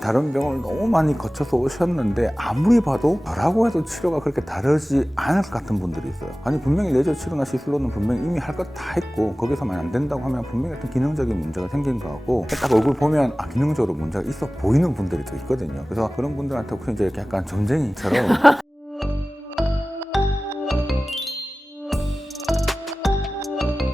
다른 병원을 너무 많이 거쳐서 오셨는데 아무리 봐도 저라고 해도 치료가 그렇게 다르지 않을 것 같은 분들이 있어요. 아니 분명히 레이저 치료나 시술로는 분명히 이미 할 것 다 했고 거기서만 안 된다고 하면 분명히 어떤 기능적인 문제가 생긴 것 같고 딱 얼굴 보면 아 기능적으로 문제가 있어 보이는 분들이 또 있거든요. 그래서 그런 분들한테 혹시 이제 약간 점쟁이처럼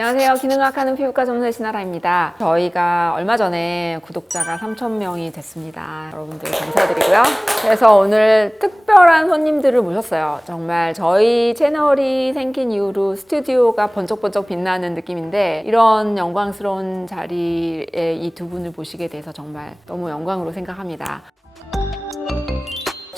안녕하세요. 기능학하는 피부과 전문의 신하라입니다. 저희가 얼마 전에 구독자가 3,000명이 됐습니다. 여러분들 감사드리고요. 그래서 오늘 특별한 손님들을 모셨어요. 정말 저희 채널이 생긴 이후로 스튜디오가 번쩍번쩍 빛나는 느낌인데 이런 영광스러운 자리에 이 두 분을 모시게 돼서 정말 너무 영광으로 생각합니다.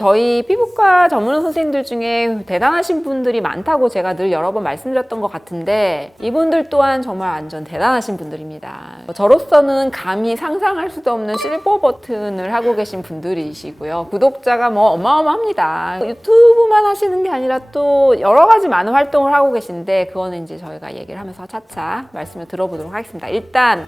저희 피부과 전문 선생님들 중에 대단하신 분들이 많다고 제가 늘 여러 번 말씀드렸던 것 같은데 이분들 또한 정말 완전 대단하신 분들입니다. 저로서는 감히 상상할 수도 없는 실버 버튼을 하고 계신 분들이시고요. 구독자가 뭐 어마어마합니다. 유튜브만 하시는 게 아니라 또 여러 가지 많은 활동을 하고 계신데 그거는 이제 저희가 얘기를 하면서 차차 말씀을 들어보도록 하겠습니다. 일단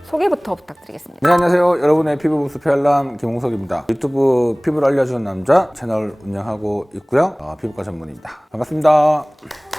소개부터 부탁드리겠습니다. 네 안녕하세요 여러분의 피부 부스 별남 김홍석입니다 유튜브 피부를 알려주는 남자 채널 운영하고 있고요. 어, 피부과 전문입니다. 반갑습니다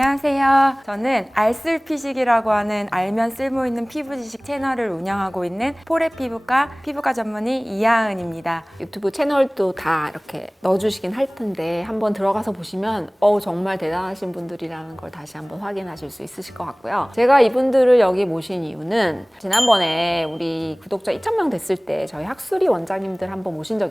안녕하세요. 저는 알쓸피식이라고 하는 알면 쓸모 있는 피부 지식 채널을 운영하고 있는 포레 피부과 피부과 전문의 이하은입니다. 유튜브 채널도 다 이렇게 넣어주시긴 할 텐데 한번 들어가서 보시면 어 정말 대단하신 분들이라는 걸 다시 한번 확인하실 수 있으실 것 같고요. 제가 이분들을 여기 모신 이유는 지난번에 우리 구독자 2,000명 됐을 때 저희 학수리 원장님들 한번 모신 적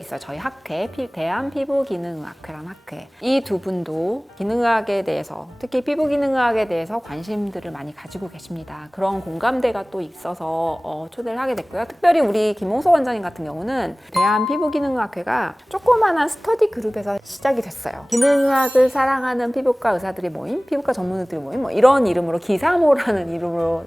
있어요. 저희 학회 피- 대한피부기능학회라는 학회 이 두 분도 기능학에 대해서 특히 피부 기능학에 대해서 관심들을 많이 가지고 계십니다. 그런 공감대가 또 있어서 어, 초대를 하게 됐고요. 특별히 우리 김홍석 원장님 같은 경우는 대한 피부 기능학회가 조그마한 스터디 그룹에서 시작이 됐어요. 기능학을 사랑하는 피부과 의사들이 모임, 피부과 전문의들이 모임, 뭐 이런 이름으로 기사모라는 이름으로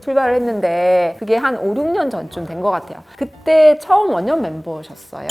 출발을 했는데 그게 한 5, 6년 전쯤 된 것 같아요. 그때 처음 원년 멤버셨어요.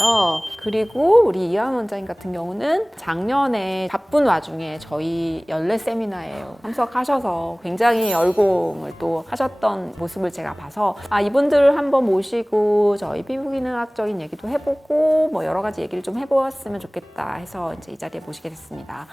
그리고 우리 이한 원장님 같은 경우는 작년에 바쁜 와중에 저희 연례 세미나에 참석하셔서 굉장히 열공을 또 하셨던 모습을 제가 봐서 아 이분들을 한번 모시고 저희 피부기능학적인 얘기도 해보고 뭐 여러 가지 얘기를 좀 해보았으면 좋겠다 해서 이제 이 자리에 모시게 됐습니다.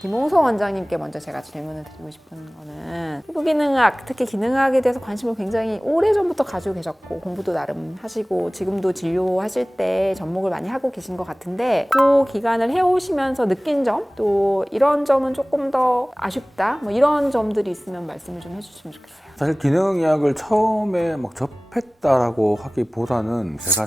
김홍석 원장님께 먼저 제가 질문을 드리고 싶은 거는 피부기능학, 특히 기능학에 대해서 관심을 굉장히 오래전부터 가지고 계셨고 공부도 나름 하시고 지금도 진료하실 때 접목을 많이 하고 계신 것 같은데 그 기간을 해오시면서 느낀 점, 또 이런 점은 조금 더 아쉽다, 뭐 이런 점들이 있으면 말씀을 좀 해주시면 좋겠어요. 사실 기능의학을 처음에 막 접했다라고 하기보다는 제가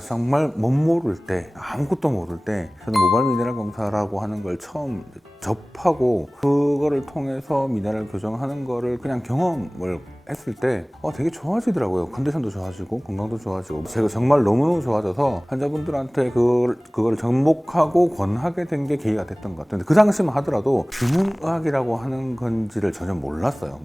정말 못 모를 때 아무것도 모를 때 저는 모발 미네랄 검사라고 하는 걸 처음 접하고 그거를 통해서 미네랄 교정하는 거를 그냥 경험을 했을 때 어, 되게 좋아지더라고요. 컨디션도 좋아지고 건강도 좋아지고 제가 정말 너무너무 좋아져서 환자분들한테 그걸, 그거를 접목하고 권하게 된 게 계기가 됐던 것. 근데 그 당시만 하더라도 기능의학이라고 하는 건지를 전혀 몰랐어요.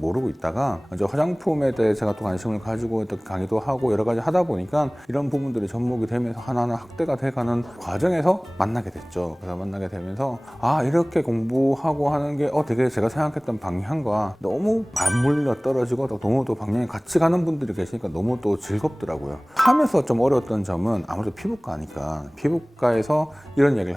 모르고 있다가 이제 화장품에 대해 제가 또 관심을 가지고 또 강의도 하고 여러 가지 하다 보니까 이런 부분들이 접목이 되면서 하나하나 확대가 돼가는 과정에서 만나게 됐죠. 그래서 만나게 되면서 아 이렇게 공부하고 하는 게 어 되게 제가 생각했던 방향과 너무 맞물려 떨어지고 또 너무 또 방향이 같이 가는 분들이 계시니까 너무 또 즐겁더라고요. 하면서 좀 어려웠던 점은 아무래도 피부과니까 피부과에서 이런 얘기를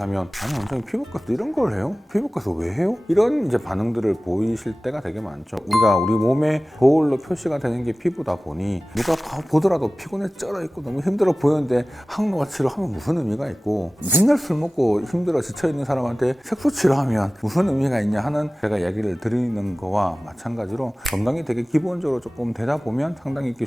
하면 아니 원장님 피부과에서 이런 걸 해요? 피부과에서 왜 해요? 이런 이제 반응들을 보이실 때가 되게 많죠. 우리가 우리 몸에 거울로 표시가 되는 게 피부다 보니 누가 봐- 보더라도 피곤해 쩔어 있고 너무 힘들어 보이는데 항노화 치료하면 무슨 의미가 있고 맨날 술 먹고 힘들어 지쳐 있는 사람한테 색소 치료하면 무슨 의미가 있냐 하는 제가 얘기를 드리는 거와 마찬가지로 건강이 되게 기본적으로 조금 되다 보면 상당히 이렇게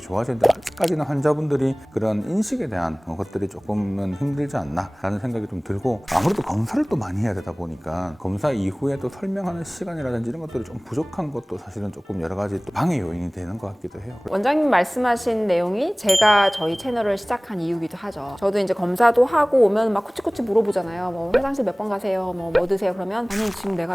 좋아진다. 아직까지는 환자분들이 그런 인식에 대한 것들이 조금은 힘들지 않나 라는 생각이 좀 들고 아무래도 검사를 또 많이 해야 되다 보니까 검사 이후에 또 설명하는 시간이라든지 이런 것들이 좀 부족한 것도 사실은 조금 여러 가지 또 방해 요인이 되는 것 같기도 해요. 원장님 말씀하신 내용이 제가 저희 채널을 시작한 이유기도 하죠. 저도 이제 검사도 하고 오면 막 코치코치 물어보잖아요. 뭐 화장실 몇 번 가세요? 뭐 뭐 드세요? 그러면 아니 지금 내가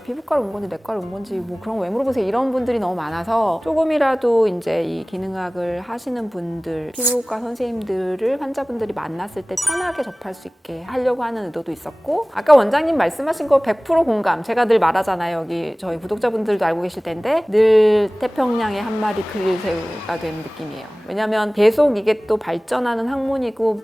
피부과를 온 건지 내과를 온 건지 뭐 그런 거 왜 물어보세요? 이런 분들이 너무 많아서 조금이라도 이제 이 기능학을 하시는 분들, 피부과 선생님들을 환자분들이 만났을 때 편하게 접할 수 있게 하려고 하는 의도도 있었고, 아까 원장님 말씀하신 거 100% 공감. 제가 늘 말하잖아요. 여기 저희 구독자분들도 알고 계실 텐데, 늘 태평양의 한 마리 그릴새우가 되는 느낌이에요. 왜냐면 계속 이게 또 발전하는 학문이고,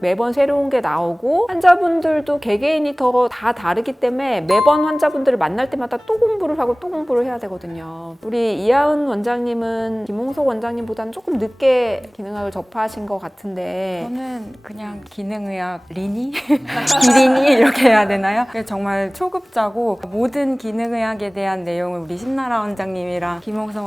매번 새로운 게 나오고, 환자분들도 개개인이 더 다 다르기 때문에 매번 환자분들을 만날 때마다 또 공부를 하고 또 공부를 해야 되거든요. 우리 이하은 원장님은 김홍석 원장님 보다는 조금 늦게 기능학을 접하신 것 같은데, 저는 그냥 기능의학 리니? 기린이 이렇게 해야 되나요? 그래서 정말 초급자고 모든 기능의학에 대한 내용을 우리 신나라 원장님이랑 김홍성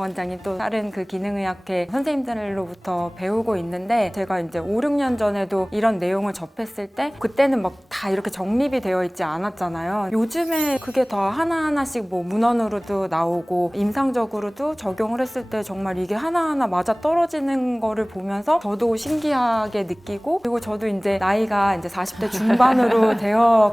원장님 또 다른 그 기능의학회 선생님들로부터 배우고 있는데 제가 이제 5, 6년 전에도 이런 내용을 접했을 때 그때는 막 다 이렇게 정립이 되어 있지 않았잖아요. 요즘에 그게 더 하나하나씩 뭐 문헌으로도 나오고 임상적으로도 적용을 했을 때 정말 이게 하나하나 맞아 떨어지는 거를 보면서 저도 신기하게 느끼고 그리고 저도 이제 나이가 이제 40대 중반으로 되어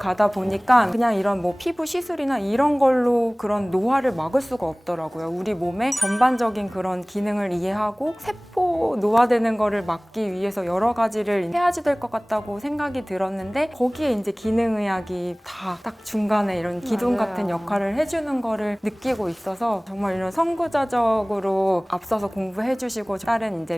가다 보니까 그냥 이런 뭐 피부 시술이나 이런 걸로 그런 노화를 막을 수가 없더라고요. 우리 몸의 전반적인 그런 기능을 이해하고 세포 노화되는 거를 막기 위해서 여러 가지를 해야지 될 것 같다고 생각이 들었는데 거기에 이제 기능의학이 다 딱 중간에 이런 기둥 맞아요. 같은 역할을 해주는 거를 느끼고 있어서 정말 이런 선구자적으로 앞서서 공부해 주시고 다른 이제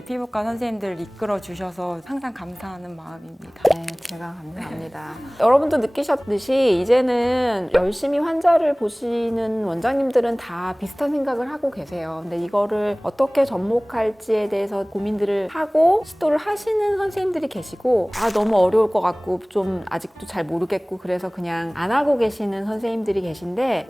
피부과 선생님들 이끌어 주셔서 항상 감사하는 마음입니다. 네, 제가 감사합니다. 여러분도 느끼셨듯이 이제는 열심히 환자를 보시는 원장님들은 다 비슷한 생각을 하고 계세요. 근데 이거를 어떻게 접목할지에 대해서 고민들을 하고 시도를 하시는 선생님들이 계시고 아 너무 어려울 것 같고 좀 아직도 잘 모르겠고 그래서 그냥 안 하고 계시는 선생님들이 계신데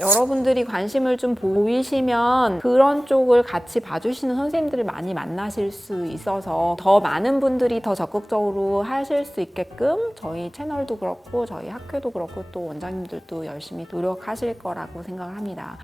여러분들이 관심을 좀 보이시면 그런 쪽을 같이 봐주시는 선생님들을 많이 만나실 수 있어서 더 많은 분들이 더 적극적으로 하실 수 있게끔 저희 채널도 그렇고 저희 학교도 그렇고 또 원장님들도 열심히 노력하실 거라고 생각을 합니다.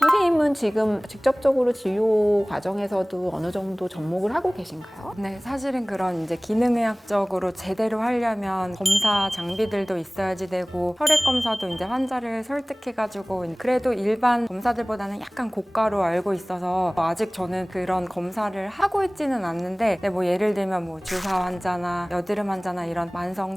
선생님은 지금 직접적으로 진료 과정에서도 어느 정도 접목을 하고 계신가요? 네, 사실은 그런 이제 기능의학적으로 제대로 하려면 검사 장비들도 있어야지 되고 혈액 검사도 이제 환자를 설득해가지고 그래도 일반 검사들보다는 약간 고가로 알고 있어서 아직 저는 그런 검사를 하고 있지는 않는데 네, 뭐 예를 들면 뭐 주사 환자나 여드름 환자나 이런 만성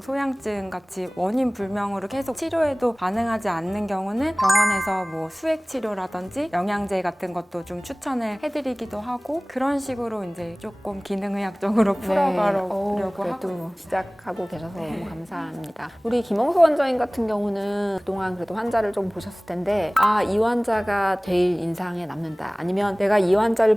소양증 같이 원인 불명으로 계속 치료해도 반응하지 않는 경우는 병원에서 뭐 수액 치료라든지 영양제 같은 것도 좀 추천을 해드리기도 하고 그런 식으로 이제 조금 기능의학 적으로 풀어가려고 네. 하고. 시작하고 계셔서 너무 감사합니다. 우리 김홍수 원장님 같은 경우는 그동안 그래도 환자를 좀 보셨을 텐데 아 이 환자가 제일 인상에 남는다. 아니면 내가 이 환자를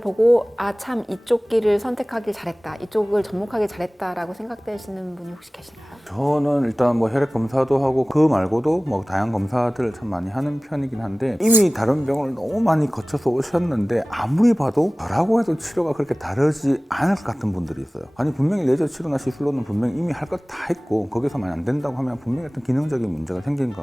보고 아 참 이쪽 길을 선택하길 잘했다. 이쪽을 접목하길 잘했다라고 생각되시는 분이 혹시 계시나요? 저는 일단 뭐 혈액 검사도 하고 그 말고도 뭐 다양한 검사들을 참 많이 하는 편이긴 한데 이미 다른 병을 너무 많이 거쳐서 오셨는데 아무리 봐도 저라고 해도 치료가 그렇게 다르지 않을 것 같은 분 들이 있어요. 아니 분명히 레이저 치료나 시술로는 분명히 이미 할 것 다 했고 거기서만 안 된다고 하면 분명히 어떤 기능적인 문제가 생긴 것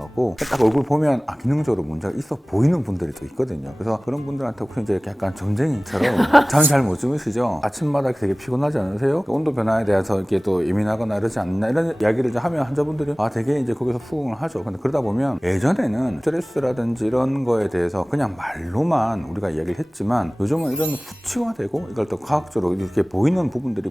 같고 딱 얼굴 보면 아 기능적으로 문제가 있어 보이는 분들이 또 있거든요. 그래서 그런 분들한테 혹시 이제 약간 점쟁이처럼 잠 잘 못 주무시죠? 아침마다 되게 피곤하지 않으세요? 온도 변화에 대해서 이렇게 또 예민하거나 이러지 않나 이런 이야기를 이제 하면 환자분들이 아 되게 이제 거기서 수긍을 하죠. 근데 그러다 보면 예전에는 스트레스라든지 이런 거에 대해서 그냥 말로만 우리가 이야기를 했지만 요즘은 이런 수치화되고 이걸 또 과학적으로 이렇게 보이는 부분 들이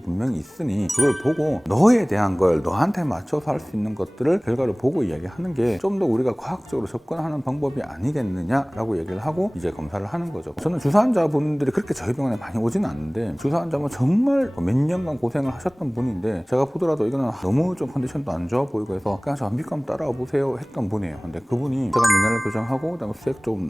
분명히 있으니 그걸 보고 너에 대한 걸 너한테 맞춰서 할 수 있는 것들을 결과를 보고 이야기하는 게 좀 더 우리가 과학적으로 접근하는 방법이 아니겠느냐라고 얘기를 하고 이제 검사를 하는 거죠. 저는 주사 환자분들이 그렇게 저희 병원에 많이 오지는 않는데 주사 환자면 정말 몇 년간 고생을 하셨던 분인데 제가 보더라도 이거는 너무 좀 컨디션도 안 좋아 보이고 해서 그냥 저 한비감 따라와 보세요 했던 분이에요. 근데 그분이 제가 미네랄 교정하고 그다음에 수액 좀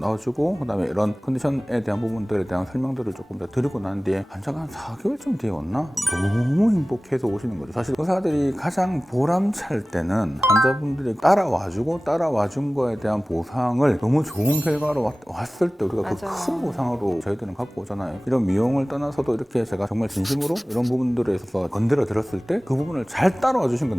넣어주고 그다음에 이런 컨디션에 대한 부분들에 대한 설명들을 조금 더 드리고 난 뒤에 환자가 한 4개월쯤 뒤에 왔나? 너무 행복해서 오시는 거죠. 사실 의사들이 가장 보람찰 때는 환자분들이 따라와주고 따라와준 거에 대한 보상을 너무 좋은 결과로 왔, 왔을 때 우리가 그. 큰 보상으로 저희들은 갖고 오잖아요. 이런 미용을 떠나서도 이렇게 제가 정말 진심으로 이런 부분들에 있어서 건드려 들었을 때 그 부분을 잘 따라와 주신 건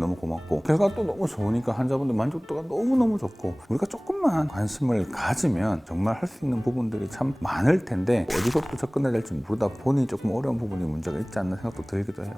너무 고맙고 결과 또 너무 좋으니까 환자분들 만족도가 너무너무 좋고 우리가 조금만 관심을 가지면 정말 할 수 있는 부분들이 참 많을 텐데 어디서부터 접근해야 될지 모르다 보니 조금 어려운 부분이 문제가 있지 않나 생각도 들기도 해요.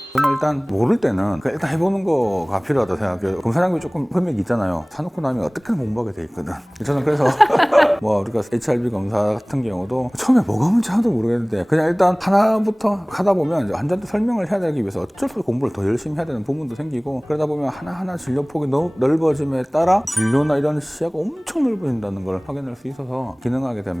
저는 일단 모를 때는 일단 해보는 거가 필요하다 생각해요. 검사량이 조금 금액이 있잖아요. 사놓고 나면 어떻게든 공부하게 돼 있거든. 저는 그래서 뭐 우리가 HRV 검사 같은 경우도 처음에 뭐가 문제 하나도 모르겠는데 그냥 일단 하나부터 하다 보면 환자한테 설명을 해야 되기 위해서 어쩔 수 없이 공부를 더 열심히 해야 되는 부분도 생기고 그러다 보면 하나하나 진료 폭이 넓- 넓어짐에 따라 진료나 이런 시야가 엄청 넓어진다는 걸 확인할 수 있어서 기능학에 대한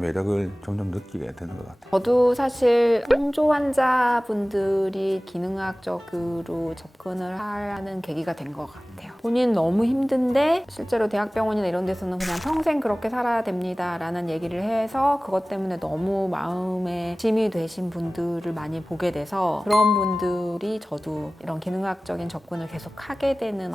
매력을 점점 느끼게 되는 것 같아요. 저도 사실 홍조 환자분들이 기능학적으로 접근을 하는 계기가 된 것 같아요. 본인 너무 힘든데 실제로 대학병원이나 이런 데서는 그냥 평생 그렇게 살아야 됩니다 라는 얘기를 해서 그것 때문에 너무 마음에 짐이 되신 분들을 많이 보게 돼서 그런 분들이 저도 이런 기능학적인 접근을 계속 하게 되는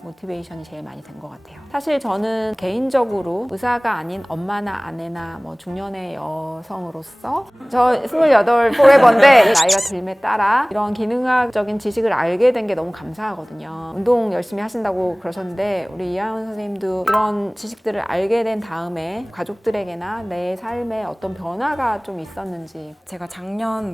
모티베이션이 제일 많이 된 것 같아요. 사실 저는 개인적으로 의사가 아닌 엄마나 아내나 뭐 중년의 여성으로서 저 28 포레버인데 나이가 들매 따라 이런 기능학적인 지식을 알게 된 게 너무 감사하거든요. 운동 열심히 하신다고 그러셨는데 우리 이하연 선생님도 이런 지식들을 알게 된 다음에 가족들에게 나 내 삶에 어떤 변화가 좀 있었는지. 제가 작년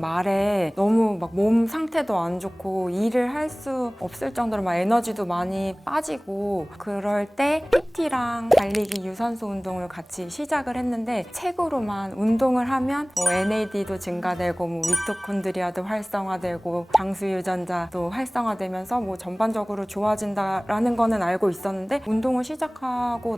말에 너무 막 몸 상태도 안 좋고 일을 할 수 없을 정도로 막 에너지도 많이 빠지고 그럴 때 PT랑 달리기 유산소 운동을 같이 시작을 했는데 책으로만 운동을 하면 뭐 NAD도 증가되고 뭐 미토콘드리아도 활성화되고 장수 유전자도 활성화되면서 뭐 전반적으로 좋아진다라는 거는 알고 있었는데 운동을 시작하고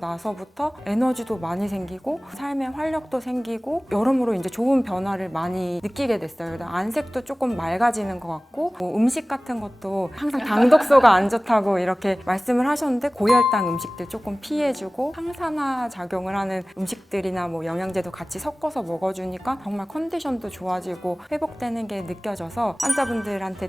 나서부터 에너지도 많이 생기고 삶의 활력도 생기고 여러모로 이제 좋은 변화를 많이 느끼게 됐어요. 안색도 조금 맑아지는 것 같고 뭐 음식 같은 것도 항상 당독소가 안 좋다고 이렇게 말씀을 하셨는데 고혈당 음식들 조금 피해주고 항산화 작용을 하는 음식들이나 뭐 영양제도 같이 섞어서 먹어주니까 정말 컨디션도 좋아지고 회복되는 게 느껴져서 환자분들한테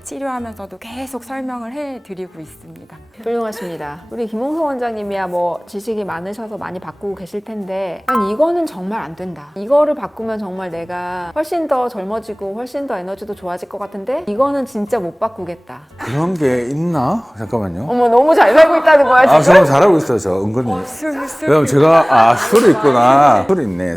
치료하면서도 계속 설명을 해드리고 있습니다. 훌륭하십니다. 우리 김홍석 원장님이야 뭐 지식이 많으셔서 많이 바꾸고 계실 텐데 아니 이거는 정말 안 된다. 이거를 바꾸면 정말 내가 훨씬 더 젊어지고 훨씬 더 에너지도 좋아질 것 같은데 이거는 진짜 못 바꾸겠다. 그런 게 있나? 잠깐만요. 어머 너무 잘 살고 있다는 거야 아, 지금? 저는 잘하고 있어요, 저 은근히. 술, 술. 왜냐면 제가 아 술이 있구나 술이 있네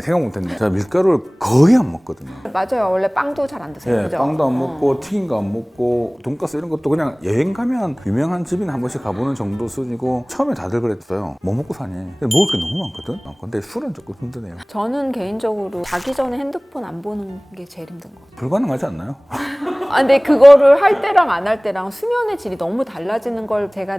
생각 못했네 제가 밀가루를 거의 안 먹거든요 맞아요. 원래 빵도 잘 안 드세요. 예, 그죠? 빵도 안 어. 먹고 튀긴 거 안 먹고 돈가스 이런 것도 그냥 여행 가면 유명한 집이나 한 번씩 가보는 정도 수준이고 처음에 다들 그랬어요 뭐 먹고 사니 근데 먹을 게 너무 많거든 아, 근데 술은 조금 힘드네요 저는 개인적으로 자기 전에 핸드폰 안 보는 게 제일 힘든 것 같아요. 불가능하지 않나요? 아, 근데 그거를 할 때랑 안 할 때랑 수면의 질이 너무 달라지는 걸 제가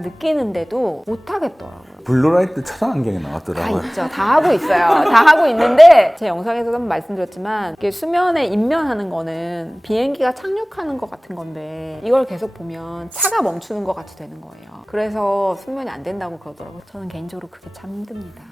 느끼는데도 못 하겠더라고요. 블루라이트 차단 안경이 다 나왔더라고요 있죠. 다 하고 있어요. 다 하고 있는데 제 영상에서도 한번 말씀드렸지만 이게 수면에 인면하는 거는 비행기가 착륙하는 것 같은 건데 이걸 계속 보면 차가 멈추는 것 같이 되는 거예요. 그래서 수면이 안 된다고 그러더라고요. 저는 개인적으로 그게 참 힘듭니다.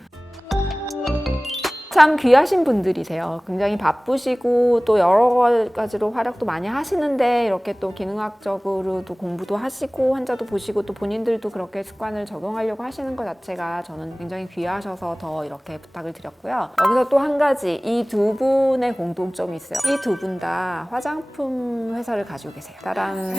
참 귀하신 분들이세요. 굉장히 바쁘시고 또 여러 가지로 활약도 많이 하시는데 이렇게 또 기능학적으로도 공부도 하시고 환자도 보시고 또 본인들도 그렇게 습관을 적용하려고 하시는 것 자체가 저는 굉장히 귀하셔서 더 이렇게 부탁을 드렸고요. 여기서 또 한 가지 이 두 분의 공통점이 있어요. 이 두 분 다 화장품 회사를 가지고 계세요. 따란.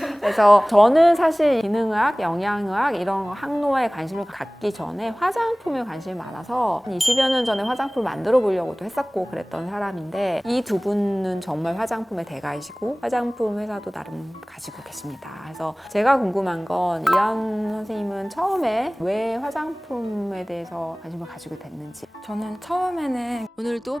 그래서 저는 사실 기능학, 영양학 이런 항로에 관심을 갖기 전에 화장품에 관심이 많아서 한 20여 년 전에 화장품을 만들어 보려고도 했었고 그랬던 사람인데 이 두 분은 정말 화장품의 대가이시고 화장품 회사도 나름 가지고 계십니다. 그래서 제가 궁금한 건 이한 선생님은 처음에 왜 화장품에 대해서 관심을 가지고 됐는지 저는 처음에는 오늘도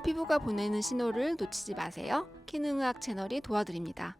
피부가 보내는 신호를 놓치지 마세요. 키능의학 채널이 도와드립니다.